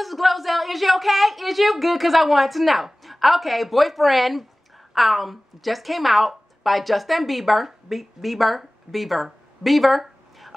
this is Glozell. Is you okay? Is you good? Because I wanted to know. Okay, boyfriend um, just came out by Justin Bieber. Be Bieber? Bieber. Bieber.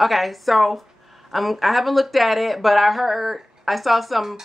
Okay, so um, I haven't looked at it, but I heard, I saw some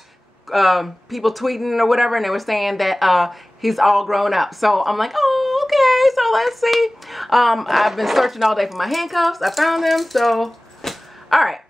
um, people tweeting or whatever, and they were saying that uh, he's all grown up. So I'm like, oh, okay, so let's see. Um, I've been searching all day for my handcuffs. I found them, so, all right.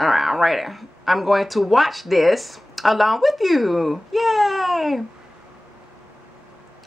All right, all right. I'm going to watch this along with you. Yay!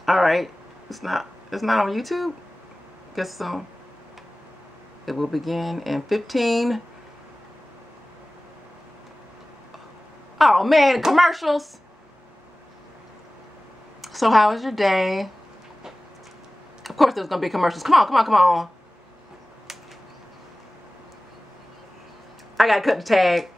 All right. It's not. It's not on YouTube. Guess so. It will begin in 15. Oh man, commercials. So how was your day? Of course there's gonna be commercials. Come on, come on, come on. I gotta cut the tag.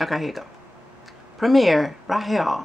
Okay, here you go. Premiere, right here.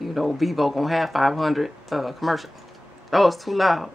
You know, Vevo gonna have 500 uh, commercial. Oh, it's too loud.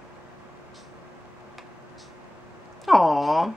Aww.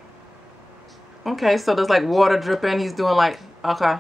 Okay, so there's like water dripping. He's doing like, okay.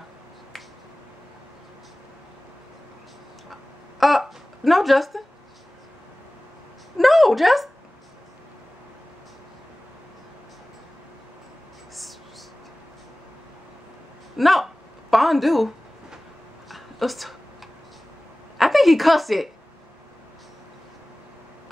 Uh, no, Justin. No, Justin. No, fondue. I think he cussed it.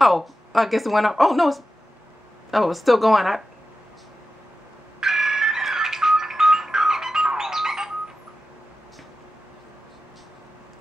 Oh, I guess it went up. Oh, no. It's, oh, it's still going. I.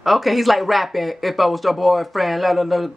Okay, he's like rapping. If I was your boyfriend, let her know.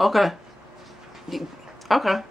Okay. Okay.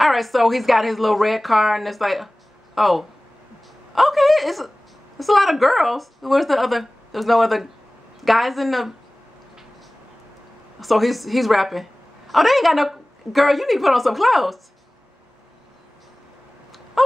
All right, so he's got his little red car, and it's like, oh, okay, it's it's a lot of girls. Where's the other? There's no other guys in the. So he's he's rapping. Oh, they ain't got no girl. You need to put on some clothes.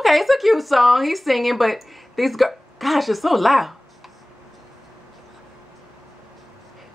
Okay, it's a cute song. He's singing, but these girls, gosh, it's so loud.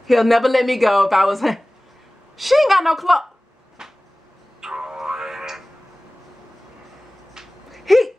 He'll never let me go if I was. she ain't got no clothes. He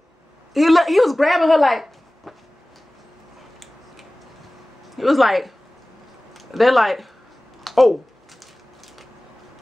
he look, he was grabbing her like It was like, they're like, oh,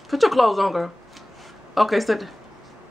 put your clothes on, girl. Okay, so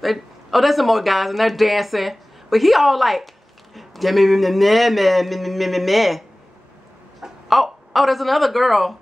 they, oh, there's some more guys and they're dancing. But he all like, oh, oh, there's another girl.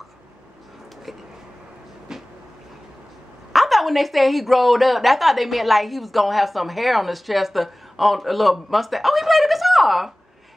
I thought when they said he growed up, I thought they meant like he was going to have some hair on his chest, or on a little mustache. Oh, he played the guitar.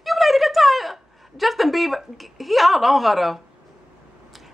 You played the guitar. Justin Bieber, he all on her though.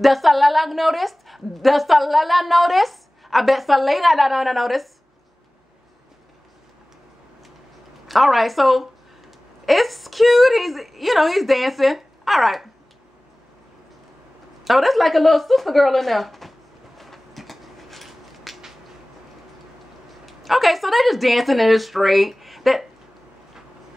Does Salala notice? Does Salala notice? I bet Selena don't notice. All right, so it's cute. He's, you know, he's dancing. All right. Oh, that's like a little sister girl in there. Okay, so they're just dancing in the street. That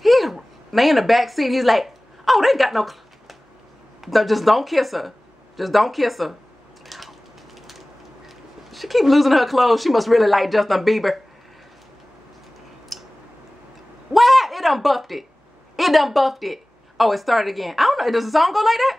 he they in the back seat. He's like, oh, they got no. no just don't kiss her. Just don't kiss her. She keep losing her clothes. She must really like Justin Bieber. What? It done buffed it. It done buffed it. Oh, it started again. I don't know. Does the song go like that?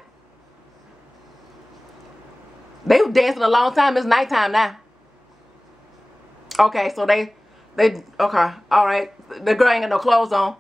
They were dancing a long time. It's nighttime now. Okay, so they, they, okay, all right. The girl ain't got no clothes on.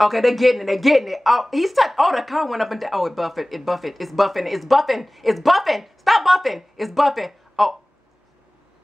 Okay, they're getting it. They're getting it. Oh, he's touched. Oh, the car went up and down. Oh, it buffed. It buffing. It's buffing. It's buffing. It's buffing. Stop buffing. It's buffing. Oh,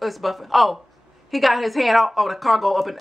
it's buffing. Oh, he got his hand. Oh, oh the car go up and.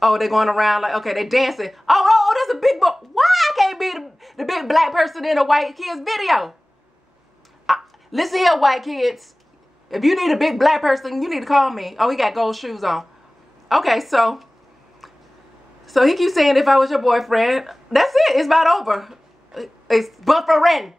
Oh, they're going around like okay, they're dancing. Oh, oh, oh, there's a big boy. Why I can't be the, the big black person in a white kid's video? Uh, listen here, white kids. If you need a big black person, you need to call me. Oh, he got gold shoes on. Okay, so so he keeps saying, if I was your boyfriend, that's it. It's about over. It's buffering.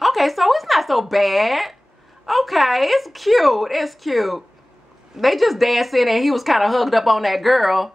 Okay, so it's not so bad. Okay, it's cute. It's cute. They just dancing and he was kind of hugged up on that girl.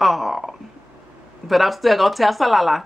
Oh, but I'm still going to tell Salala.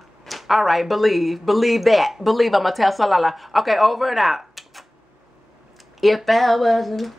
All right, believe. Believe that. Believe I'm going to tell Salala. Okay, over and out. If I wasn't...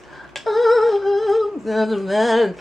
Oh,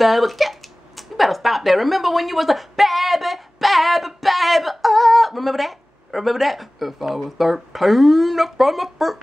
I would get better stop that. Remember when you was a baby, baby, baby, uh, remember that? Remember that? If I was 13 from a first.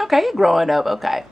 Okay, you're growing up. Okay.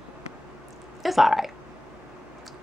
It's all right.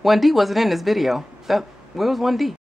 1D wasn't in this video. That, where was 1D?